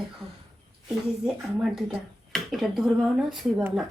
দেখো এই যে যে আমার দুটা এটা ধরবাও না ছুইবাও না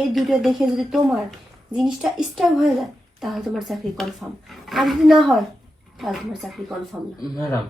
এই দুটো দেখে যদি তোমার জিনিসটা স্ট্রং হয়ে যায় তাহলে তোমার চাকরি কনফার্ম আর যদি না হয় তাহলে তোমার চাকরি কনফার্ম না। ম্যাডাম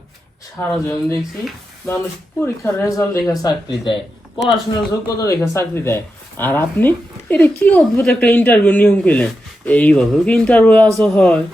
সারা জীবন দেখছি মানুষ পরীক্ষার রেজাল্ট দেখে চাকরি দেয় পড়াশোনার যোগ্যতা দেখে চাকরি দেয়। আর আপনি এটা কি অদ্ভুত একটা ইন্টারভিউ নিয়ম করলেন? এইভাবেও কি ইন্টারভিউ আসা হয়?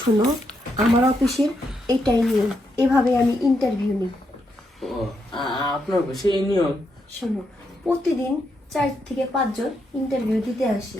শোনো আমার অফিসের এটাই নিয়ম এভাবে আমি ইন্টারভিউ নিই। আপনার সেই নিয়ম। শোনো প্রতিদিন চার থেকে পাঁচজন ইন্টারভিউ দিতে আসি।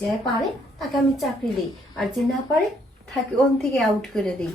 যে পারে তাকে আমি চাকরি দিই আর যে না পারে তাকে ওন থেকে আউট করে দিই।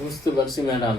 বুঝতে পারছি ম্যাডাম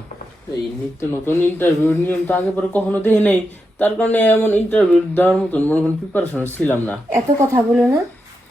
এই নিত্য নতুন ইন্টারভিউ নিয়ম তো আগে পরে কখনো দেখি নেই। তার কারণে এমন ইন্টারভিউ দেওয়ার মতন মনে করেন প্রিপারেশন ছিলাম না। এত কথা বলো না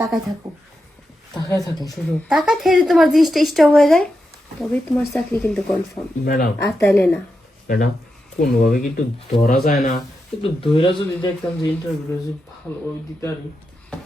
তাকায় থাকো। তাকায় থাকো শুধু। টাকা থেকে তোমার জিনিসটা স্টক হয়ে যায় তবে তোমার চাকরি কিন্তু কনফার্ম ম্যাডাম আর তাইলে না। ম্যাডাম কোনোভাবে কি একটু ধরা যায় না? একটু ধৈর্য যদি দেখতাম যে ইন্টারভিউ যদি ভালো ওই দিতে পারি।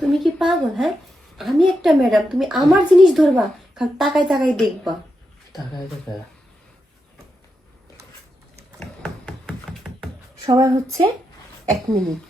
তুমি কি পাগল হ্যাঁ? আমি একটা ম্যাডাম তুমি আমার জিনিস ধরবা খালি তাকায় তাকায় দেখবা। তাকায় তাকায়। সবাই হচ্ছে এক মিনিট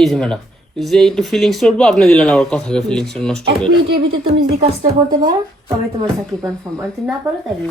এই যে ম্যাডাম যে একটু ফিলিংস করব আপনি দিলেন আমার কথাকে ফিলিংস নষ্ট এক করে। মিনিটের ভিতরে তুমি যদি কাজটা করতে পারো তবে তোমার চাকরি কনফার্ম আর যদি না পারো তাহলে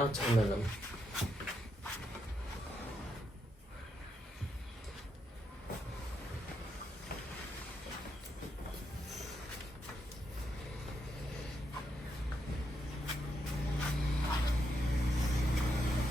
আচ্ছা ম্যাডাম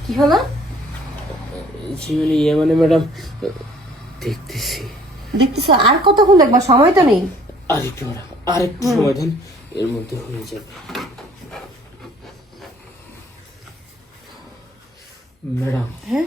কি হলো? মানে ইয়ে মানে ম্যাডাম দেখতেছি। দেখতেছো আর কতক্ষণ দেখবা? সময় তো নেই। আরেকটু ম্যাডাম আরেকটু সময় দেন এর মধ্যে হয়ে যাবে। ম্যাডাম হ্যাঁ?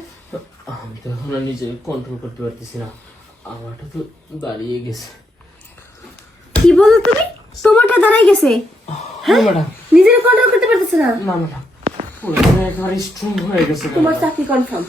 আমি তো এখন নিজে কন্ট্রোল করতে পারতেছি না। আমারটা তো দাঁড়িয়ে গেছে। কি বলো তুমি? তোমারটা দাঁড়াই গেছে। হ্যাঁ? ম্যাডাম নিজের কন্ট্রোল করতে পারতেছো না? না ম্যাডাম একেবারে স্ট্রং হয়ে গেছে তোমার চাকরি কনফার্ম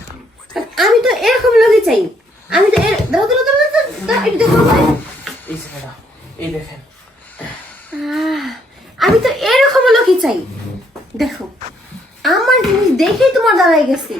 আমি তো এরকম লোকই চাই। আমি তো এর দেখো এই এই দেখেন। আমি তো এরকম লোকই চাই। দেখো আমার জিনিস দেখেই তোমার দাঁড়াই গেছে।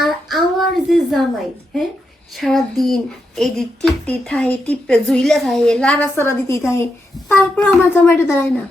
আর আমার যে জামাই হ্যাঁ সারাদিন এই যে টিপতে থাহে টিপে জুইলা থাহে লাড়া সারা দিতে থাহে তারপর আমার জামাইটা দাঁড়ায় না।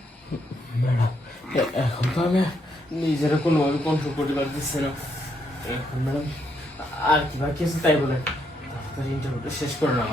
ম্যাডাম এখন তো আমি নিজেরা কোনোভাবে কন্ট্রোল করতে পারতেছি না। এখন ম্যাডাম, আর কি বাকি আছে তাই বলেন তাড়াতাড়ি ইন্টারভিউটা শেষ করে না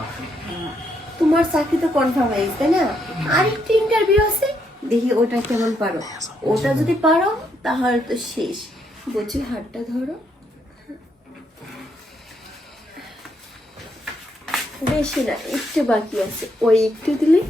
তোমার চাকরি তো কনফার্ম হয়ে গেছে না? আর একটু ইন্টারভিউ আছে, দেখি ওটা কেমন পারো। ওটা যদি পারো, তাহলে তো শেষ। বলছি, হাতটা ধরো। বেশি না, একটু বাকি আছে। ওই একটু দিলে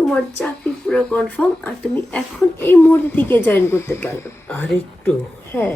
তোমার চাকরি পুরো কনফার্ম আর তুমি এখন এই মুহূর্তে থেকে জয়েন করতে পারো। আর একটু হ্যাঁ।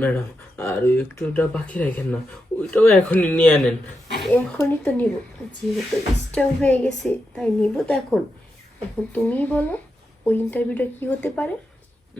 ম্যাডাম আর ওই একটুটা বাকি রাখেন না ওইটাও এখনই নিয়ে আনেন। এখনই তো নিব। যেহেতু স্ট্রং হয়ে গেছে তাই নিব তো এখন। এখন তুমিই বলো ওই ইন্টারভিউটা কি হতে পারে?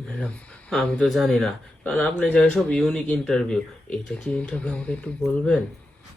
ম্যাডাম আমি তো জানি না। কারণ আপনি জায়গায় সব ইউনিক ইন্টারভিউ এটা কি ইন্টারভিউ আমাকে একটু বলবেন?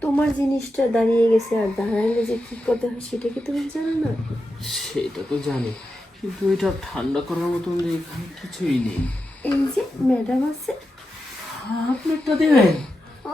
তোমার জিনিসটা দাঁড়িয়ে গেছে আর দাঁড়ালে যে কি করতে হয় সেটা কি তুমি জানো না? সেটা তো জানি কিন্তু এটা ঠান্ডা করার মতন যে এখানে কিছুই নেই। এই যে ম্যাডাম আছে। আপনি একটা দেবেন?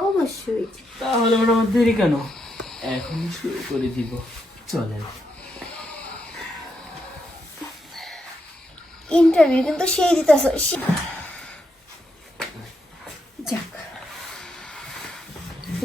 অবশ্যই। তাহলে ম্যাডাম আমার দেরি কেন? এখনই শুরু করে দিব। চলেন। ইন্টারভিউ কিন্তু সেই দিতেছ যাক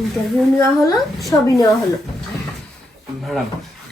ইন্টারভিউ নেওয়া হলো সবই নেওয়া হলো। ম্যাডাম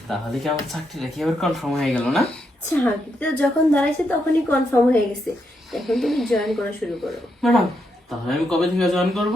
তাহলে কি আমার চাকরিটা কি এবার কনফার্ম হয়ে গেল না? চাকরিতে যখন দাঁড়াইছে তখনই কনফার্ম হয়ে গেছে। এখন তুমি জয়েন করা শুরু করো। ম্যাডাম তাহলে আমি কবে থেকে জয়েন করব?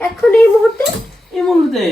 এখন এই মুহূর্তে? এই মুহূর্তে?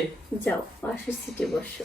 যাও পাশের সিটে বসো।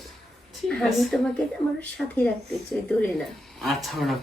ঠিক আমি তোমাকে আমার সাথে রাখতে চাই দূরে না। আচ্ছা ম্যাডাম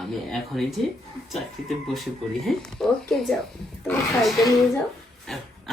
আমি এখন এই যে চাকরিতে বসে পড়ি হ্যাঁ? ওকে যাও। তোমার ফাইলটা নিয়ে যাও।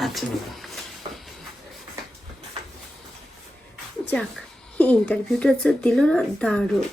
আচ্ছা ম্যাডাম। যাক ইন্টারভিউটা যে দিল না দারুণ।